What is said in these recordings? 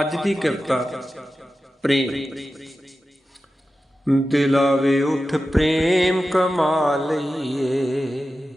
ਅੱਜ ਦੀ ਕਵਿਤਾ ਪ੍ਰੇਮ। ਦਿਲਾਵੇ ਉਠ ਪ੍ਰੇਮ ਕਮਾ ਲਈਏ।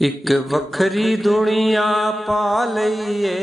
ਇੱਕ ਵੱਖਰੀ ਦੁਨੀਆ ਪਾ ਲਈਏ।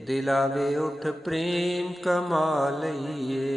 ਦਿਲਾਵੇ ਉਠ ਪ੍ਰੇਮ ਕਮਾ ਲਈਏ।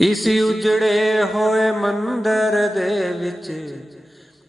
ਇਸ ਉਜੜੇ ਹੋਏ ਮੰਦਰ ਦੇ ਵਿੱਚ,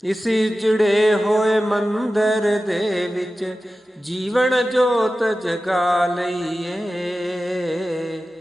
ਇਸ ਉਜੜੇ ਹੋਏ ਮੰਦਰ ਦੇ ਵਿੱਚ ਜੀਵਨ ਜੋਤ ਜਗਾ ਲਈਏ।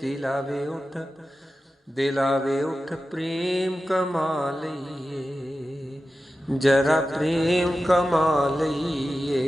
ਦਿਲਾਵੇ ਉਠ ਦਿਲਾਵੇ ਉਠ ਪ੍ਰੇਮ ਕਮਾ ਲਈਏ। ਜਰਾ ਪ੍ਰੇਮ ਕਮਾ ਲਈਏ।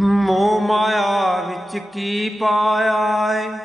ਮੋਹ ਮਾਇਆ ਵਿੱਚ ਕੀ ਪਾਇਆ ਏ?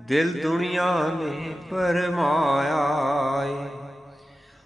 ਦਿਲ ਦੁਨੀਆ ਨੇ ਪਰਮਾਇਆ ਏ।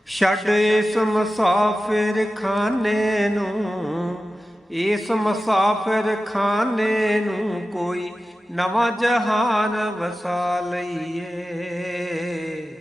ਛੱਡ ਇਸ ਮੁਸਾਫਿਰ ਖਾਨੇ ਨੂੰ। ਇਸ ਮੁਸਾਫਿਰ ਖਾਨੇ ਨੂੰ ਕੋਈ ਨਵਾਂ ਜਹਾਨ ਵਸਾ ਲਈਏ।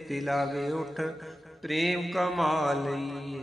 ਦਿਲਾਵੇ ਉਠ, ਪ੍ਰੇਮ ਕਮਾ ਲਈਏ।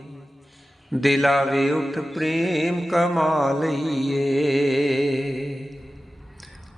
ਦਿਲਾਵੇ ਉਠ, ਪ੍ਰੇਮ ਕਮਾ ਲਈਏ।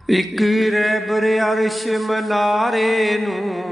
ਇਕ ਰੈਬਰ ਅਰਸ਼ ਮਨਾਰੇ ਨੂੰ।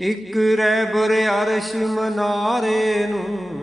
ਇਕ ਰੈਬਰ ਅਰਸ਼ ਮਨਾਰੇ ਨੂੰ।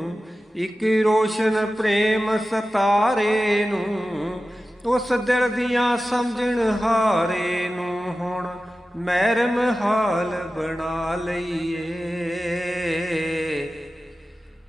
ਇਕ ਰੋਸ਼ਨ ਪ੍ਰੇਮ ਸਤਾਰੇ ਨੂੰ, ਉਸ ਦਿਲ ਦੀਆਂ ਸਮਝਣ ਹਾਰੇ ਨੂੰ ਹੁਣ ਮਹਿਰਮ ਹਾਲ ਬਣਾ ਲਈਏ।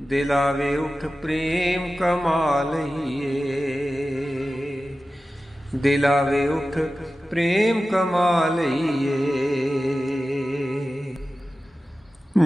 ਦਿਲਾਵੇ ਉਠ ਪ੍ਰੇਮ ਕਮਾ ਲਈਏ। ਦਿਲਾਵੇ ਉਠ ਪ੍ਰੇਮ ਕਮਾ ਲਈਏ।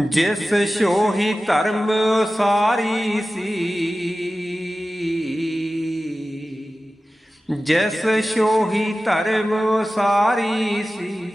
ਜਿਸ ਸ਼ੋਹੀ ਧਰਮ ਸਾਰੀ ਸੀ। ਜਿਸ ਸ਼ੋਹੀ ਧਰਮ ਸਾਰੀ ਸੀ।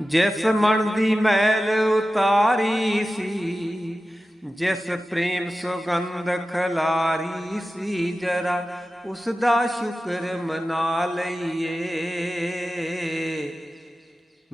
ਜਿਸ ਮਨ ਦੀ ਮੈਲ ਉਤਾਰੀ ਸੀ। ਜਿਸ ਪ੍ਰੇਮ ਸੁਗੰਧ ਖਲਾਰੀ ਸੀ। ਜਰਾ ਉਸ ਦਾ ਸ਼ੁਕਰ ਮਨਾ ਲਈਏ।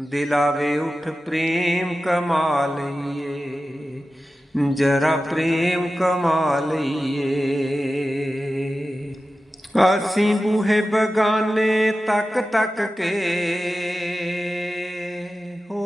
ਦਿਲਾਵੇ ਉਠ ਪ੍ਰੇਮ ਕਮਾ ਲਈਏ ਜਰਾ ਪ੍ਰੇਮ ਕਮਾ ਲਈਏ ਅਸੀਂ ਬੂਹੇ ਬਗਾਨੇ ਤੱਕ ਤੱਕ ਕੇ, ਹੋ।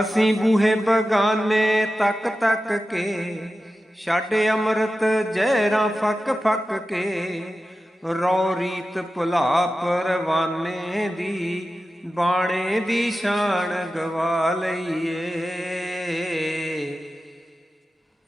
ਅਸੀਂ ਬੂਹੇ ਬਗਾਨੇ ਤੱਕ ਤੱਕ ਕੇ, ਛੱਡ ਅੰਮ੍ਰਿਤ ਜ਼ਹਿਰਾਂ ਫੱਕ ਫੱਕ ਕੇ ਰੋ ਰੀਤ ਭੁਲਾ ਪਰਵਾਨੇ ਦੀ, ਬਾਣੇ ਦੀ ਸ਼ਾਨ ਗਵਾ ਲਈਏ।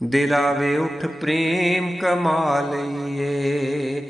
ਦਿਲਾਵੇ ਉਠ ਪ੍ਰੇਮ ਕਮਾ ਲਈਏ,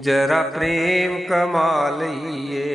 ਜਰਾ ਪ੍ਰੇਮ ਕਮਾ ਲਈਏ।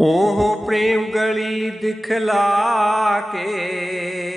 ਉਹ ਪ੍ਰੇਮ ਗਲੀ ਦਿਖਲਾ ਕੇ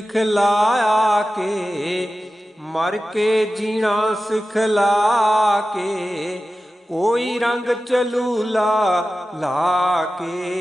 ਗਲੀ ਕੇ, ਮਰ ਕੇ ਜੀਣਾ ਸਿਖਲਾ ਕੇ, ਕੋਈ ਰੰਗ ਚਲੂਲਾ ਲਾ ਕੇ।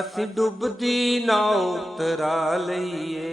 ਅਸੀਂ ਡੁੱਬਦੀ ਨਾ ਉਤਰਾ ਲਈਏ।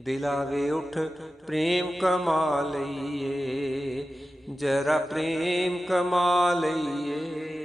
ਦਿਲਾਵੇ ਉਠ ਪ੍ਰੇਮ ਕਮਾ ਲਈਏ, ਜਰਾ ਪ੍ਰੇਮ ਕਮਾ ਲਈਏ।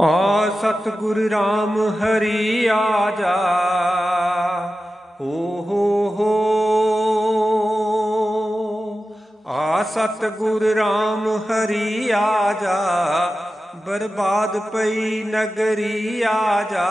ਆ ਸਤਿਗੁਰ ਰਾਮ ਹਰੀ ਆ ਜਾ ਹੋ ਹੋ ਹੋ। ਆ ਸਤਿਗੁਰ ਰਾਮ ਹਰੀ ਆ ਜਾ ਬਰਬਾਦ ਪਈ ਨਗਰੀ ਆ ਜਾ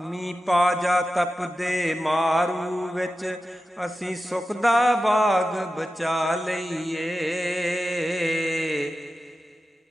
ਮੀ ਪਾ ਜਾ ਤਪਦੇ ਮਾਰੂ ਵਿੱਚ ਅਸੀਂ ਸੁਖ ਦਾ ਬਾਗ ਬਚਾ ਲਈਏ।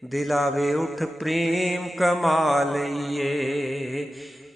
ਦਿਲਾਵੇ ਉਠ ਪ੍ਰੇਮ ਕਮਾ ਲਈਏ,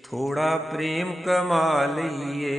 ਥੋੜਾ ਪ੍ਰੇਮ ਕਮਾ ਲਈਏ।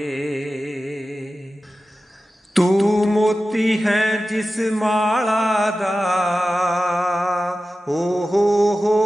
ਤੂੰ ਮੋਤੀ ਹੈ ਜਿਸ ਮਾਲਾ ਦਾ ਓ ਹੋ ਹੋ।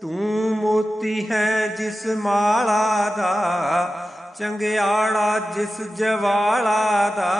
ਤੂੰ ਮੋਤੀ ਹੈ ਜਿਸ ਮਾਲਾ ਦਾ, ਚੰਗਿਆੜਾ ਜਿਸ ਜਵਾਲਾ ਦਾ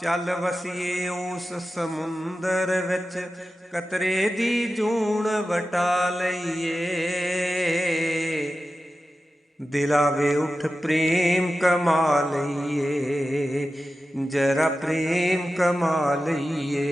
ਚੱਲ ਵਸੀਏ ਉਸ ਸਮੁੰਦਰ ਵਿੱਚ, ਕਤਰੇ ਦੀ ਜੂਣ ਵਟਾ ਲਈਏ। ਦਿਲਾਵੇ ਉਠ ਪ੍ਰੇਮ ਕਮਾ ਲਈਏ, ਜਰਾ ਪ੍ਰੇਮ ਕਮਾ ਲਈਏ।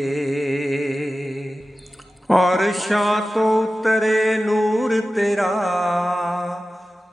ਔਰ ਸ਼ਾਂ ਤੋਂ ਉਤਰੇ ਨੂਰ ਤੇਰਾ,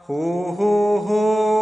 ਹੋ ਹੋ ਹੋ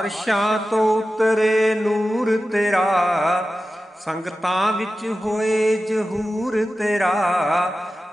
ਅਰਸ਼ਾਂ ਤੋਂ ਉਤਰੇ ਨੂਰ ਤੇਰਾ, ਸੰਗਤਾਂ ਵਿੱਚ ਹੋਏ ਜਹੂਰ ਤੇਰਾ,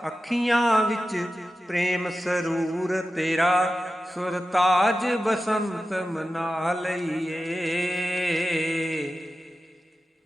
ਅੱਖੀਆਂ ਵਿੱਚ ਪ੍ਰੇਮ ਸਰੂਰ ਤੇਰਾ, ਸੁਰਤਾਜ ਬਸੰਤ ਮਨਾ ਲਈਏ।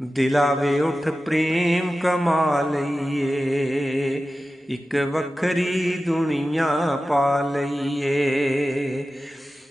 ਦਿਲਾਵੇ ਉਠ ਪ੍ਰੇਮ ਕਮਾ ਲਈਏ, ਇੱਕ ਵੱਖਰੀ ਦੁਨੀਆ ਪਾ ਲਈਏ।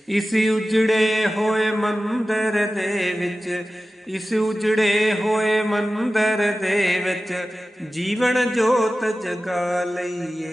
ਇਸ ਉਜੜੇ ਹੋਏ ਮੰਦਰ ਦੇ ਵਿੱਚ, ਇਸ ਉਜੜੇ ਹੋਏ ਮੰਦਰ ਦੇ ਵਿੱਚ ਜੀਵਨ ਜੋਤ ਜਗਾ ਲਈਏ।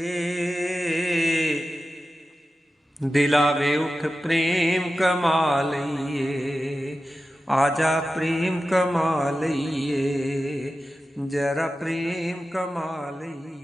ਦਿਲਾਵੇ ਉਠ ਪ੍ਰੇਮ ਕਮਾ ਲਈਏ, ਆਜਾ ਪ੍ਰੇਮ ਕਮਾ ਲਈਏ, ਜਰਾ ਪ੍ਰੇਮ ਕਮਾ ਲਈਏ।